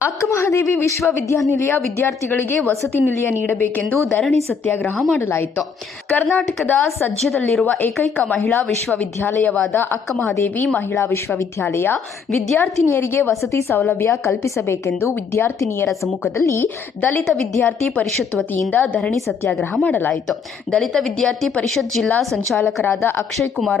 ಅಕ್ಕಮಹಾದೇವಿ ವಿಶ್ವವಿದ್ಯಾನಿಲಯ ವಿದ್ಯಾರ್ಥಿಗಳಿಗೆ ವಸತಿ ನಿಲಯ ನೀಡಬೇಕೆಂದು ಧರಣಿ ಸತ್ಯಾಗ್ರಹ ಮಾಡಲಾಯಿತು. ಕರ್ನಾಟಕದ ಸಜ್ಜದಲ್ಲಿರುವ ಏಕೈಕ ಮಹಿಳಾ ವಿಶ್ವವಿದ್ಯಾಲಯವಾದ ಅಕ್ಕಮಹಾದೇವಿ ಮಹಿಳಾ ವಿಶ್ವವಿದ್ಯಾಲಯ ವಿದ್ಯಾರ್ಥಿನಿಯರಿಗೆ ವಸತಿ ಸೌಲಭ್ಯ ಕಲ್ಪಿಸಬೇಕೆಂದು ವಿದ್ಯಾರ್ಥಿನಿಯರ ಸಮ್ಮುಖದಲ್ಲಿ ದಲಿತ ವಿದ್ಯಾರ್ಥಿ ಪರಿಷತ್ ವತಿಯಿಂದ ಧರಣಿ ಸತ್ಯಾಗ್ರಹ ಮಾಡಲಾಯಿತು. ದಲಿತ ವಿದ್ಯಾರ್ಥಿ ಪರಿಷತ್ ಜಿಲ್ಲಾ ಸಂಚಾಲಕರಾದ ಅಕ್ಷಯ್ ಕುಮಾರ್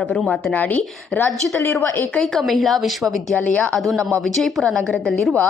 ಅವರು ಮಾತನಾಡಿ, ರಾಜ್ಯದಲ್ಲಿರುವ ಏಕೈಕ ಮಹಿಳಾ ವಿಶ್ವವಿದ್ಯಾಲಯ, ಅದು ನಮ್ಮ ವಿಜಯಪುರ ನಗರದಲ್ಲಿರುವ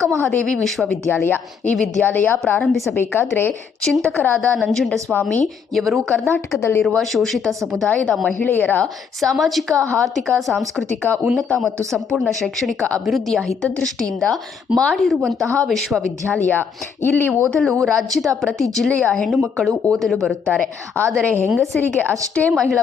ಅಕ್ಕಮಹಾದೇವಿ ವಿಶ್ವವಿದ್ಯಾಲಯ. ಈ ವಿದ್ಯಾಲಯ ಪ್ರಾರಂಭಿಸಬೇಕಾದ್ರೆ ಚಿಂತಕರಾದ ನಂಜುಂಡಸ್ವಾಮಿ ಇವರು ಕರ್ನಾಟಕದಲ್ಲಿರುವ ಶೋಷಿತ ಸಮುದಾಯದ ಮಹಿಳೆಯರ ಸಾಮಾಜಿಕ, ಆರ್ಥಿಕ, ಸಾಂಸ್ಕೃತಿಕ ಉನ್ನತ ಮತ್ತು ಸಂಪೂರ್ಣ ಶೈಕ್ಷಣಿಕ ಅಭಿವೃದ್ಧಿಯ ಹಿತದೃಷ್ಟಿಯಿಂದ ಮಾಡಿರುವಂತಹ ವಿಶ್ವವಿದ್ಯಾಲಯ. ಇಲ್ಲಿ ಓದಲು ರಾಜ್ಯದ ಪ್ರತಿ ಜಿಲ್ಲೆಯ ಹೆಣ್ಣು ಮಕ್ಕಳು ಓದಲು ಬರುತ್ತಾರೆ. ಆದರೆ ಹೆಂಗಸರಿಗೆ ಅಷ್ಟೇ ಮಹಿಳಾ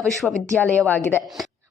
ವಿಶ್ವವಿದ್ಯಾಲಯವಾಗಿದೆ.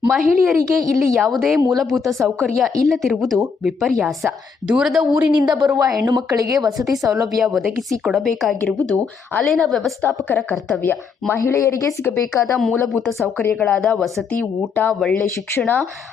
ಮಹಿಳೆಯರಿಗೆ ಇಲ್ಲಿ ಯಾವುದೇ ಮೂಲಭೂತ ಸೌಕರ್ಯ ಇಲ್ಲದಿರುವುದು ವಿಪರ್ಯಾಸ. ದೂರದ ಊರಿನಿಂದ ಬರುವ ಹೆಣ್ಣು ಮಕ್ಕಳಿಗೆ ವಸತಿ ಸೌಲಭ್ಯ ಒದಗಿಸಿ ಕೊಡಬೇಕಾಗಿರುವುದು ಅಲ್ಲಿನ ವ್ಯವಸ್ಥಾಪಕರ ಕರ್ತವ್ಯ. ಮಹಿಳೆಯರಿಗೆ ಸಿಗಬೇಕಾದ ಮೂಲಭೂತ ಸೌಕರ್ಯಗಳಾದ ವಸತಿ, ಊಟ, ಒಳ್ಳೆ ಶಿಕ್ಷಣ,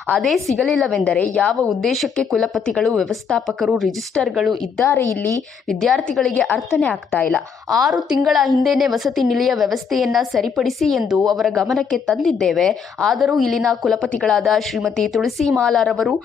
ಅದೇ ಸಿಗಲಿಲ್ಲವೆಂದರೆ ಯಾವ ಉದ್ದೇಶಕ್ಕೆ ಕುಲಪತಿಗಳು, ವ್ಯವಸ್ಥಾಪಕರು, ರಿಜಿಸ್ಟರ್ಗಳು ಇದ್ದಾರೆ ಇಲ್ಲಿ ವಿದ್ಯಾರ್ಥಿಗಳಿಗೆ ಅರ್ಥನೇ ಆಗ್ತಾ ಇಲ್ಲ. ಆರು ತಿಂಗಳ ಹಿಂದೆನೆ ವಸತಿ ನಿಲಯ ವ್ಯವಸ್ಥೆಯನ್ನ ಸರಿಪಡಿಸಿ ಎಂದು ಅವರ ಗಮನಕ್ಕೆ ತಂದಿದ್ದೇವೆ. ಆದರೂ ಇಲ್ಲಿನ ಕುಲಪತಿಗಳಾದ ಶ್ರೀಮತಿ ತುಳಸಿ ಮಾಲಾರವರು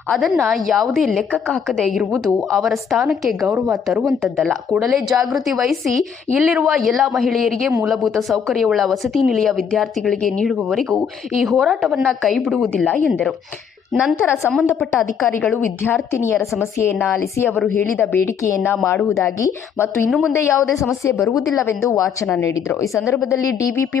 ಅದನ್ನ ಯಾವುದೇ ಲೆಕ್ಕಕ್ಕೆ ಹಾಕದೆ ಇರುವುದು ಅವರ ಸ್ಥಾನಕ್ಕೆ ಗೌರವ ತರುವಂತದ್ದಲ್ಲ. ಕೂಡಲೇ ಜಾಗೃತಿ ವಹಿಸಿ ಇಲ್ಲಿರುವ ಎಲ್ಲ ಮಹಿಳೆಯರಿಗೆ ಮೂಲಭೂತ ಸೌಕರ್ಯವುಳ್ಳ ವಸತಿ ನಿಲಯ ವಿದ್ಯಾರ್ಥಿಗಳಿಗೆ ನೀಡುವವರೆಗೂ ಈ ಹೋರಾಟವನ್ನ ಕೈಬಿಡುವುದಿಲ್ಲ ಎಂದರು. ನಂತರ ಸಂಬಂಧಪಟ್ಟ ಅಧಿಕಾರಿಗಳು ವಿದ್ಯಾರ್ಥಿನಿಯರ ಸಮಸ್ಯೆಯನ್ನ ಆಲಿಸಿ ಅವರು ಹೇಳಿದ ಬೇಡಿಕೆಯನ್ನ ಮಾಡುವುದಾಗಿ ಮತ್ತು ಇನ್ನು ಮುಂದೆ ಯಾವುದೇ ಸಮಸ್ಯೆ ಬರುವುದಿಲ್ಲವೆಂದು ವಾಚನ ನೀಡಿದರು. ಈ ಸಂದರ್ಭದಲ್ಲಿ ಡಿವಿಪಿ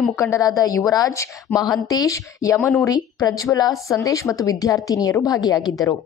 ಮುಖಂಡರಾದ ಯುವರಾಜ್ ಮಹಂತೇಶ್ ಯಮನೂರಿ ಪ್ರಜ್ವಲ ಸಂದೇಶ್ ಮತ್ತು ವಿದ್ಯಾರ್ಥಿನಿಯರು ಭಾಗಿಯಾಗಿದ್ದರು.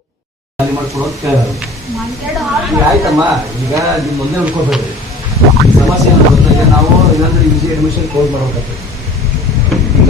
ಸಮಸ್ಯೆ ಏನು ನಾವು ಏನಾದ್ರೂ ಯು ಜಿ ಅಡ್ಮಿಷನ್ ಕ್ಲೋಸ್ ಮಾಡ್ಬೇಕಾಗ್ತದೆ.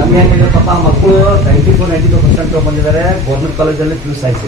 ಈಗ ನಮ್ಗೆ ಏನಿದೆ ಪಾಪ ಮಕ್ಕಳು ninety four ninety two percent ಬಂದಿದ್ದಾರೆ. ಗೌರ್ಮೆಂಟ್ ಕಾಲೇಜಲ್ಲಿ ಪಿ ಯು ಸೈನ್ಸ್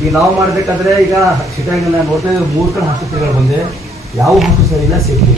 ಈಗ ನಾವು ಮಾಡಬೇಕಾದ್ರೆ ಈಗ ಸಿಟಿಯಾಗಿ ನೋಡ್ತೇವೆ ಮೂರು ಕಡೆ ಆಸ್ಪತ್ರೆಗಳು ಬಂದೆ ಯಾವ ಹಾಸ್ಟೆಲ್ ಸರಿ ಇಲ್ಲ ಸೇಫ್ಟಿ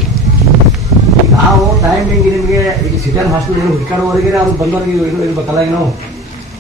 ನಾವು ಟೈಮಿಂಗ್ ನಿಮಗೆ, ಈಗ ಸಿಟಿಯಲ್ಲಿ ಹಾಸ್ಟೆಲ್ ಹುಡ್ಕಾಡೋವರೆಗೆ ಅವ್ರು ಬಂದವರಿಗೆ ಇರ್ಬೇಕಲ್ಲ ಏನು?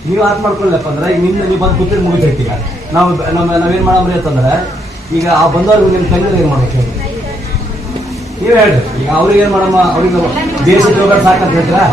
ನಾವು ಆತ್ ಮಾಡ್ಕೊಳ್ಳಪ್ಪ ಅಂದ್ರೆ, ಈಗ ನಿನ್ನ ನೀವು ಬಂದು ಕೂತ್ರೆ ಮುಗಿದೈತಿ ಈಗ. ನಾವು ನಮ್ಮ, ನಾವೇನು ಮಾಡಮ್ರಿ ಅಂತಂದ್ರೆ, ಈಗ ಆ ಬಂದವ್ರಿಗೆ ನಿಮ್ಮ ತಂಗಿದ್ರೆ ಏನು ಮಾಡ್ಬೇಕು? ನೀವು ಹೇಳಿ ಈಗ ಅವ್ರಿಗೆ ಏನು ಮಾಡಮ್ಮ? ಅವ್ರಿಗೆ ದೇಶದ ಯೋಗ ಸಾಕಂತ ಹೇಳ್ತೀರಾ?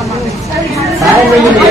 ನಿಮಗೆ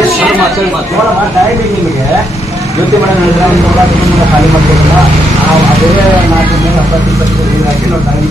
ಹೇಳಿದ್ರೆ ಒಂದು ನೂರ ಖಾಲಿ ಮಾಡ್ಕೊಡಲ್ಲ. ನಾವು ಅದೇ ನಾಲ್ಕು ದಿನ ಹತ್ತತ್ತು ಇಪ್ಪತ್ತು ನೀರು ಹಾಕಿ ನಾವು ಖಾಲಿ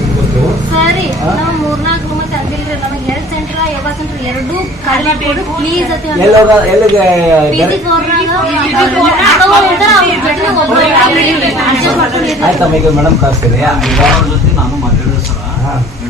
ಸರಿ? ನಾವು ಮೂರ್ನಾಲ್ಕು ರೂಮ್ ತಂದಿಲ್ರಿ ನಮಗೆ ಹೆಲ್ತ್ ಸೆಂಟರ್ ಯೋಗ ಸೆಂಟರ್ ಎರಡೂ ಖಾಲಿ ಕೊಡು ಪ್ಲೀಸ್ ಅಂತ ಎಲ್ಲೋಗ ಆಯ್ತಮ್ಮ ಈಗ ಮೇಡಮ್ ಕಳಿಸ್ತೀನಿ ಈಗ ಜೊತೆ ನಾನು ಹಾ.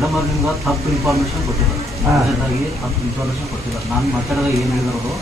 ಮೇಡಮ್ ಅವ್ರು ನಿಮ್ಗೆ ತಪ್ಪು ಇನ್ಫಾರ್ಮೇಶನ್ ಕೊಟ್ಟಿದ್ದಾರೆ. ಮೊದಲನೇದಾಗಿ ತಪ್ಪು ಇನ್ಫಾರ್ಮೇಶನ್ ಕೊಟ್ಟಿದ್ದಾರೆ. ನಾನು ಮಾತಾಡಿದಾಗ ಏನು ಹೇಳಿದ್ರು.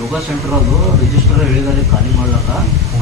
ಯೋಗ ಸೆಂಟರ್ ಅದು ರಿಜಿಸ್ಟರ್ ಹೇಳಿದ್ದಾರೆ ಖಾಲಿ ಮಾಡ್ಲಕ್ಕ.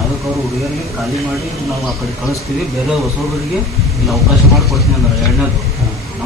ಅದಕ್ಕೆ ಅವರು ಹುಡುಗರಿಗೆ ಖಾಲಿ ಮಾಡಿ ನಾವು ಆ ಕಡೆ ಕಳಿಸ್ತೀವಿ. ಬೇರೆ ಹೊಸಬರಿಗೆ ಇಲ್ಲಿ ಅವಕಾಶ ಮಾಡಿ ಕೊಡ್ತೀನಿ ಅಂದ್ರೆ. ಎರಡನೇದು.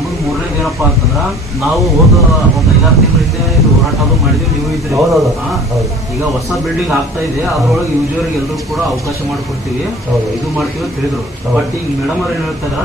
ನಮಗೆ ಮೂರನೇ ಏನಪ್ಪ ಅಂತಂದ್ರೆ ನಾವು ಹೋದ ಒಂದು ಐದಾರು ತಿಂಗಳ ಹಿಂದೆ ಇದು ಹೋರಾಟ ಅದು ಮಾಡಿದ್ವಿ ನೀವು ಇದ್ರಿ ಹೌದೌದು. ಹಾ. ಹೌದು. ಈಗ ಹೊಸ ಬಿಲ್ಡಿಂಗ್ ಆಗ್ತಾ ಇದೆ ಅದ್ರೊಳಗೆ ಯೂಸಿಯವ್ರಿಗೆ ಎಲ್ಲರೂ ಕೂಡ ಅವಕಾಶ ಮಾಡಿಕೊಡ್ತೀವಿ ಹೌದು. ಇದು ಮಾಡ್ತೀವಿ ಅಂತ ಹೇಳಿದ್ರು ಹೌದು. ಬಟ್ ಈಗ ಮೇಡಮ್ ಅವ್ರು ಏನ್ ಹೇಳ್ತಾರ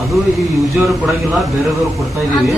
ಅದು ಈ ಯೂಸಿಯವ್ರು ಕೊಡಂಗಿಲ್ಲ ಬೇರೆದವ್ರು ಕೊಡ್ತಾ ಇದೀವಿ